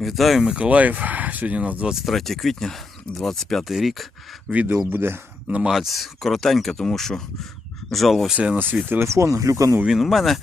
Вітаю, Миколаїв. Сьогодні у нас 23 квітня, 25 рік. Відео буде намагатися коротеньке, тому що жалувався я на свій телефон. Глюканув він у мене.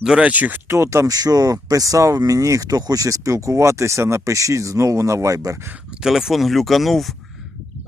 До речі, хто там що писав мені, хто хоче спілкуватися, напишіть знову на Viber. Телефон глюканув,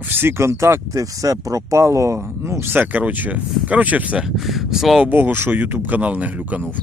всі контакти, все пропало. Ну, все, коротше, коротше, все. Слава Богу, що YouTube канал не глюканув.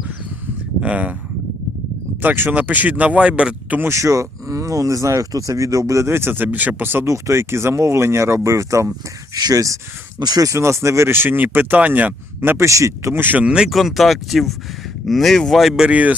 Так що напишіть на Viber, тому що ну не знаю, хто це відео буде дивитися. Це більше по саду, хто які замовлення робив, там щось. Ну, щось у нас не вирішені питання. Напишіть, тому що ні контактів, ні в Viber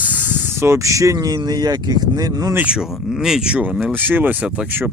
сообщень ніяких, ні, ну нічого, нічого не лишилося. Так що,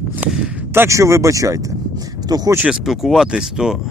так що вибачайте. Хто хоче спілкуватись, то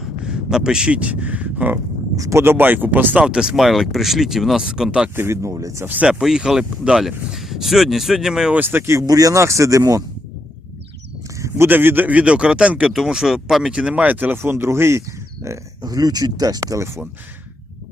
напишіть. Вподобайку поставте, смайлик пришліть і в нас контакти відновляться. Все, поїхали далі. Сьогодні сьогодні ми ось в таких бур'янах сидимо. Буде відео, коротеньке, тому що пам'яті немає, телефон другий, е, глючить теж телефон.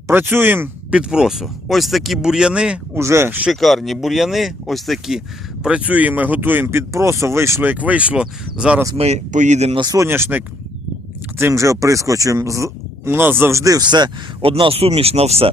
Працюємо під просо. Ось такі бур'яни, уже шикарні бур'яни. Ось такі. Працюємо, готуємо під просо. Вийшло як вийшло. Зараз ми поїдемо на соняшник. Цим же оприскочем. У нас завжди все, одна суміш на все.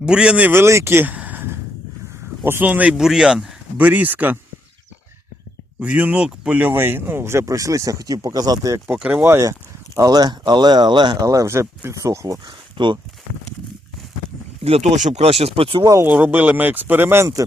Бур'яни великі. Основний бур'ян берізка. В'юнок польовий. Ну, вже пройшлися, хотів показати, як покриває, але, але, але, але вже підсохло. То для того, щоб краще спрацювало, робили ми експерименти.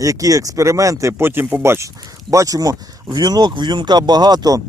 Які експерименти, потім побачите. Бачимо, в'юнок, в'юнка багато.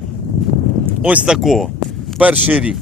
Ось такого. Перший рік.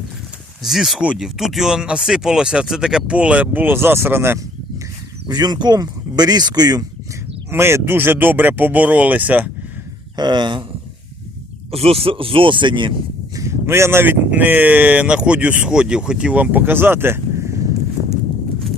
Зі сходів. Тут його насипалося, це таке поле було засране в'юнком, берізкою. Ми дуже добре поборолися е, з, осені. Ну я навіть не знаходжу сходів, хотів вам показати.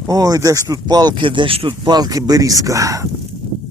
Ой, де ж тут палки, де ж тут палки, берізка.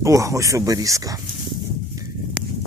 О, ось о берізка.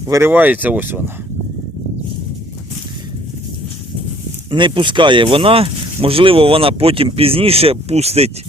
Виривається ось вона. Не пускає вона, можливо, вона потім пізніше пустить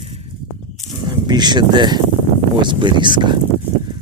більше де ось берізка.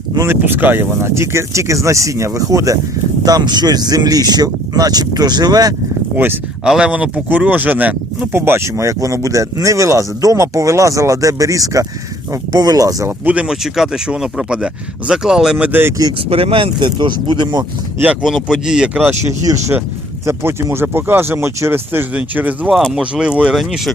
Ну не пускає вона, тільки, тільки з насіння виходить. Там щось з землі ще начебто живе, ось, але воно покурьожене. Ну, побачимо, як воно буде. Не вилазить. Дома повилазила, де берізка ну, повилазила. Будемо чекати, що воно пропаде. Заклали ми деякі експерименти, тож будемо, як воно подіє краще, гірше. Це потім уже покажемо через тиждень, через два, а можливо і раніше,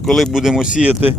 коли будемо сіяти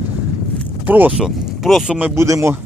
просо. Просо ми будемо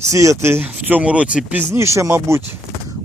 сіяти в цьому році пізніше, мабуть.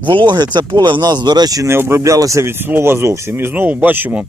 Вологе це поле в нас, до речі, не оброблялося від слова зовсім. І знову бачимо,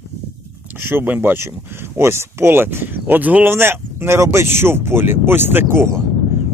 що ми бачимо. Ось поле. От головне не робити що в полі. Ось такого.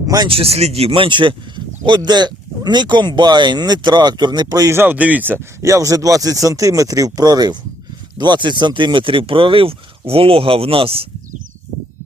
Менше слідів, менше. От де ні комбайн, ні трактор не проїжджав. Дивіться, я вже 20 сантиметрів прорив. 20 сантиметрів прорив. Волога в нас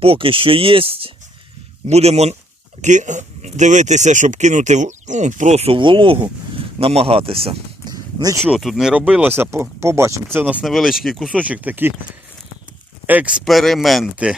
поки що є. Будемо дивитися, щоб кинути ну, просто вологу, намагатися. Нічого тут не робилося, побачимо. Це у нас невеличкий кусочок, такі експерименти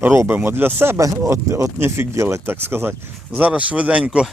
робимо для себе. От, от ніфіг делать, так сказати. Зараз швиденько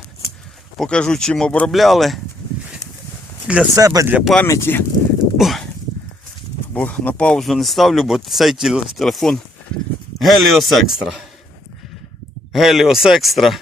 покажу, чим обробляли. Для себе, для пам'яті. Бо на паузу не ставлю, бо цей телефон Helios Extra. Helios Extra.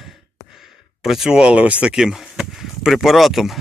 Працювали ось таким препаратом.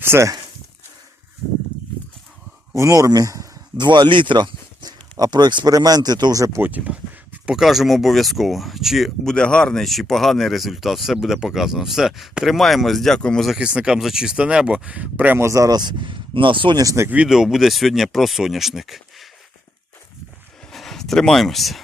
Все. В нормі 2 літра, а про експерименти то вже потім. Покажемо обов'язково, чи буде гарний, чи поганий результат. Все буде показано. Все, тримаємось, дякуємо захисникам за чисте небо. Прямо зараз на соняшник. Відео буде сьогодні про соняшник. Тримаємося.